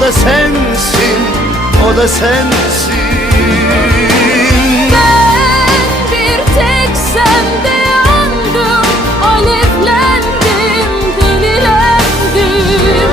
da sensin, o da sensin. Ben bir tek sende yandım Alevlendim, delilendim.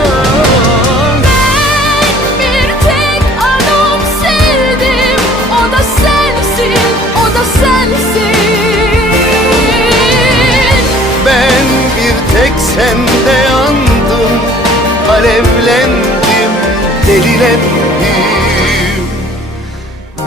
Ben bir tek adam sevdim O da sensin, o da sensin. Ben bir tek sende yandım Alevlendim, delilendim.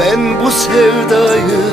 Ben bu sevdayı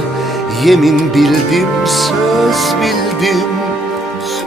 yemin bildim, söz bildim.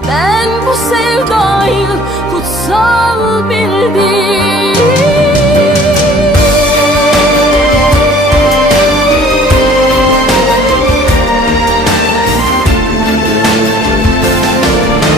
Ben bu sevdayı